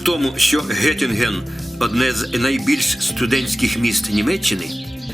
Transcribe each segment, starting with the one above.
тому, що Геттінген одне з найбільш студентських міст Німеччини,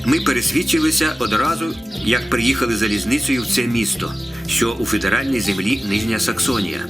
ми пересвідчилися одразу, як приїхали залізницею в це місто, що у федеральній землі Нижня Саксонія.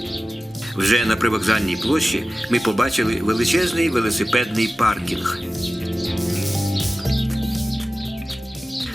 Вже на привокзальній площі ми побачили величезний велосипедний паркінг.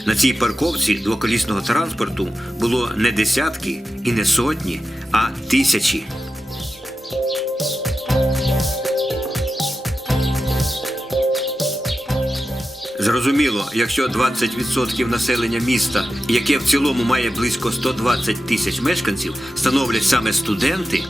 На цій парковці двоколісного транспорту було не десятки і не сотні, а тисячі. Зрозуміло, якщо 20% населення міста, яке в цілому має близько 120 тисяч мешканців, становлять саме студенти,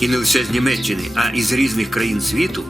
і не лише з Німеччини, а і з різних країн світу,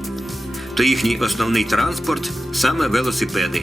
то їхній основний транспорт саме велосипеди.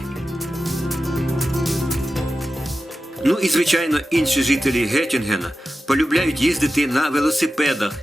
Ну і звичайно, інші жителі Геттінгена полюбляють їздити на велосипедах,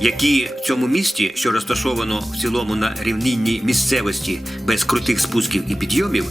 які в цьому місті, що розташовано в цілому на рівнинній місцевості без крутих спусків і підйомів,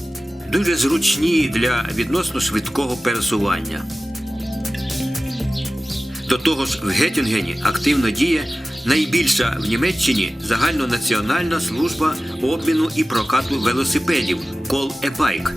дуже зручні для відносно швидкого пересування. До того ж, в Геттінгені активно діє найбільша в Німеччині загальнонаціональна служба обміну і прокату велосипедів a Bike.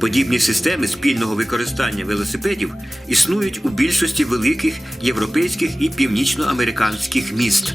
Подібні системи спільного використання велосипедів існують у більшості великих європейських і північноамериканських міст.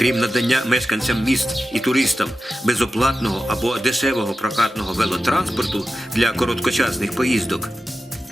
Крім надання мешканцям міст і туристам безоплатного або дешевого прокатного велотранспорту для короткочасних поїздок,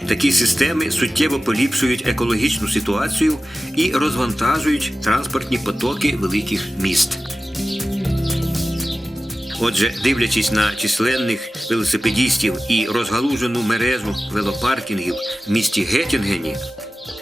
такі системи суттєво поліпшують екологічну ситуацію і розвантажують транспортні потоки великих міст. Отже, дивлячись на численних велосипедістів і розгалужену мережу велопаркінгів в місті Геттінгені,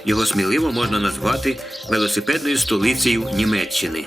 його сміливо можна назвати велосипедною столицею Німеччини.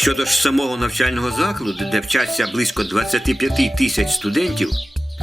Щодо ж самого навчального закладу, де вчаться близько 25 тисяч студентів,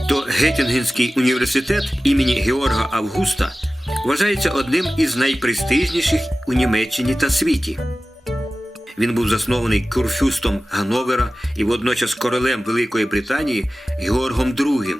то Геттінгенський університет імені Георга Августа вважається одним із найпрестижніших у Німеччині та світі. Він був заснований курфюстом Гановера і водночас королем Великої Британії Георгом II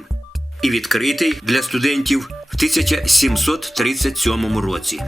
і відкритий для студентів в 1737 році.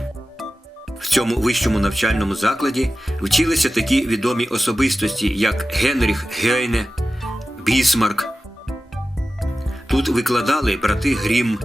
В цьому вищому навчальному закладі вчилися такі відомі особистості, як Генріх Гейне, Бісмарк. Тут викладали брати Грім.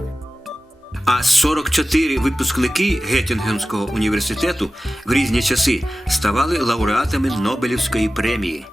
А 44 випускники Геттінгенського університету в різні часи ставали лауреатами Нобелівської премії.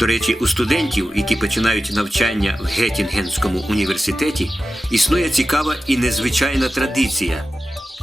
До речі, у студентів, які починають навчання в Геттінгенському університеті, існує цікава і незвичайна традиція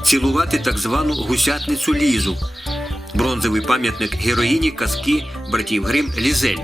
цілувати так звану гусятницю лізу, бронзовий пам'ятник героїні казки братів Грим Лізель.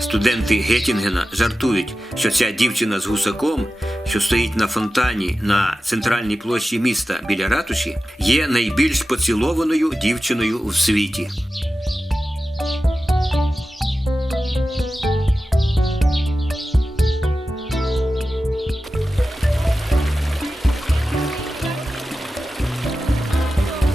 Студенти Геттінгена жартують, що ця дівчина з гусаком, що стоїть на фонтані на центральній площі міста біля ратуші, є найбільш поцілованою дівчиною у світі.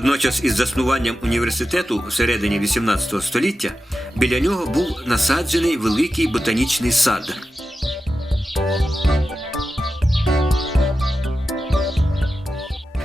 Водночас із заснуванням університету всередині 18 століття біля нього був насаджений великий ботанічний сад.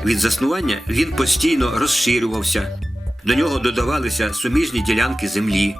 Від заснування він постійно розширювався. До нього додавалися суміжні ділянки землі,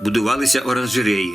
будувалися оранжереї.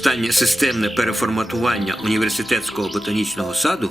Останнє системне переформатування університетського ботанічного саду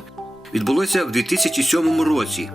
відбулося в 2007 році,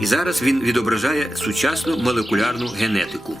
і зараз він відображає сучасну молекулярну генетику.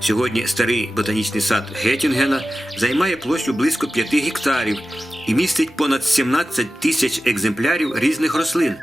Сьогодні старий ботанічний сад Геттінгена займає площу близько 5 гектарів і містить понад 17 тисяч екземплярів різних рослин,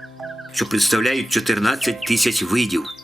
що представляють 14 тисяч видів.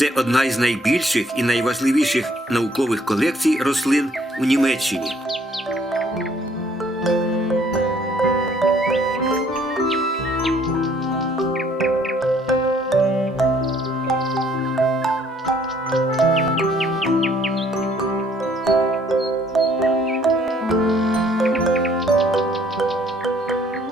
Це одна із найбільших і найважливіших наукових колекцій рослин у Німеччині.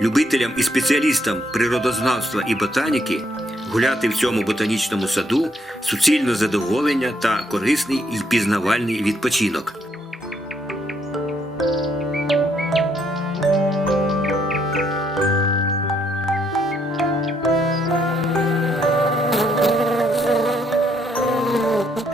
любителям і спеціалістам природознавства і ботаніки гуляти в цьому ботанічному саду суцільне задоволення та корисний і пізнавальний відпочинок.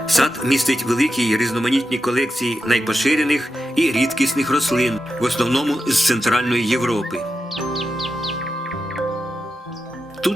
Сад містить великі й різноманітні колекції найпоширених і рідкісних рослин, в основному з Центральної Європи.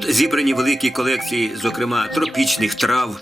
Зібрані великі колекції, зокрема тропічних трав,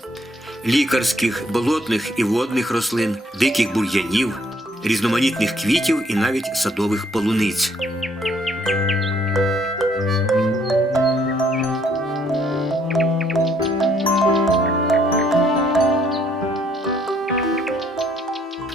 лікарських, болотних і водних рослин, диких бур'янів, різноманітних квітів і навіть садових полуниць.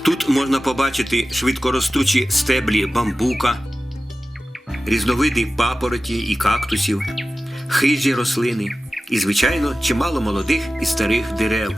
Тут можна побачити швидкоростучі стеблі бамбука, різновиди папороті і кактусів, хижі рослини і, звичайно, чимало молодих і старих дерев.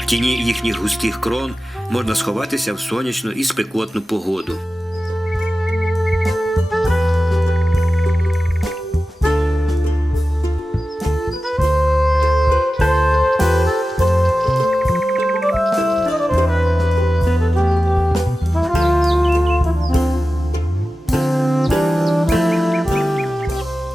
В тіні їхніх густих крон можна сховатися в сонячну і спекотну погоду.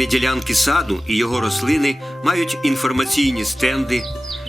Окремі ділянки саду і його рослини мають інформаційні стенди,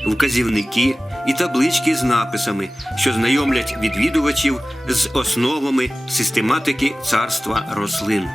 вказівники і таблички з написами, що знайомлять відвідувачів з основами систематики царства рослин.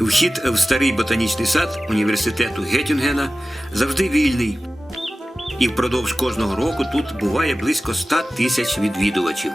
Вхід в старий ботанічний сад університету Геттінгена завжди вільний. І впродовж кожного року тут буває близько 100 тисяч відвідувачів.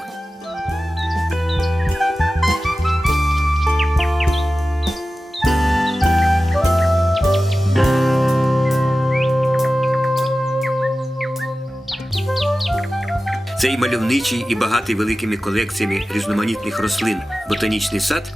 Цей мальовничий і багатий великими колекціями різноманітних рослин ботанічний сад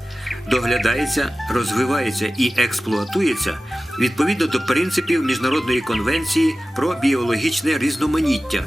доглядається, розвивається і експлуатується відповідно до принципів Міжнародної конвенції про біологічне різноманіття,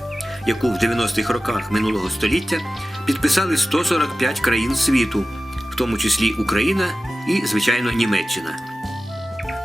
яку в 90-х роках минулого століття підписали 145 країн світу, в тому числі Україна і, звичайно, Німеччина.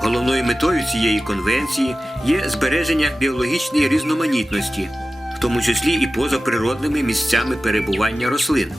Головною метою цієї конвенції є збереження біологічної різноманітності, в тому числі і позаприродними місцями перебування рослин,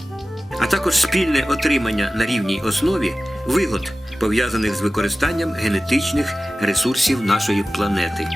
а також спільне отримання на рівній основі вигод, пов'язаних з використанням генетичних ресурсів нашої планети.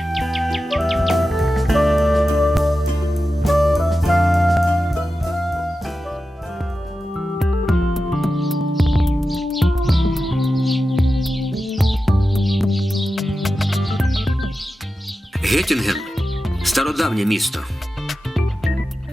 Геттінген стародавнє місто.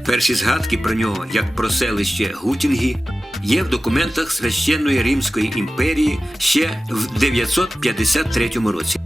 Перші згадки про нього, як про селище Гутінгі, є в документах Священної Римської імперії ще в 953 році.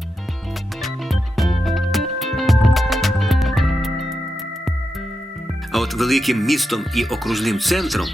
А от великим містом і окружним центром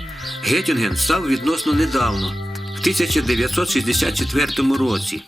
Геттінген став відносно недавно, в 1964 році,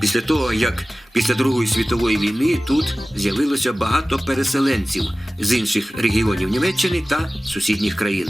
після того, як після Другої світової війни тут з'явилося багато переселенців з інших регіонів Німеччини та сусідніх країн.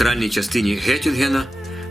Центральній частині Геттінгена,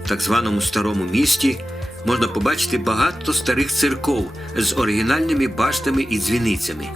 так званому старому місті, можна побачити багато старих церков з оригінальними баштами і дзвіницями.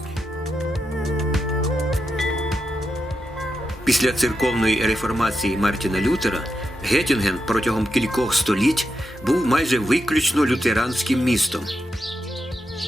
Після церковної реформації Мартіна Лютера Геттінген протягом кількох століть був майже виключно лютеранським містом.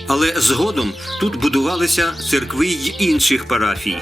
Але згодом тут будувалися церкви й інших парафій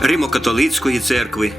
Римо-католицької церкви,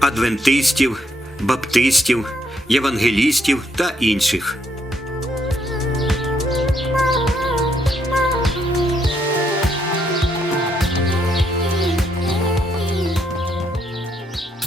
адвентистів, баптистів, євангелістів та інших.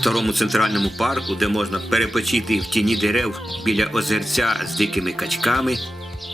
старому центральному парку, де можна перепочити в тіні дерев біля озерця з дикими качками,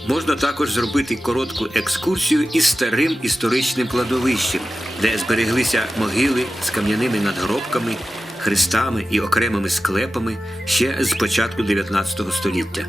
можна також зробити коротку екскурсію із старим історичним кладовищем, де збереглися могили з кам'яними надгробками, хрестами і окремими склепами ще з початку 19 століття.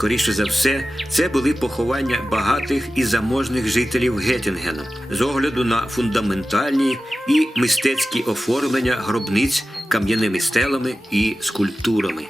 Скоріше за все, це були поховання багатих і заможних жителів Геттінгену з огляду на фундаментальні і мистецькі оформлення гробниць кам'яними стелами і скульптурами.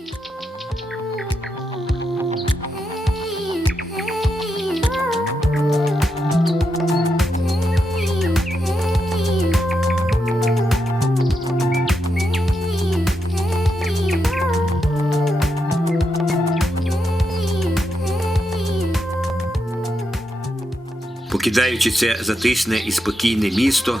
Покидаючи це затишне і спокійне місто,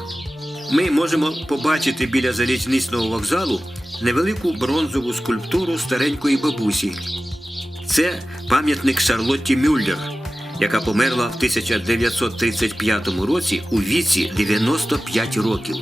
ми можемо побачити біля залізничного вокзалу невелику бронзову скульптуру старенької бабусі. Це пам'ятник Шарлотті Мюллер, яка померла в 1935 році у віці 95 років.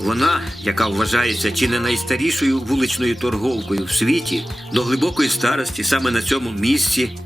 Вона, яка вважається чи не найстарішою вуличною торговкою в світі, до глибокої старості саме на цьому місці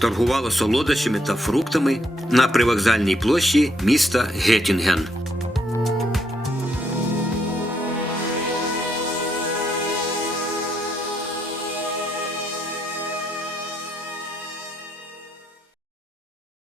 торгувала солодощами та фруктами на привокзальній площі міста Геттінген.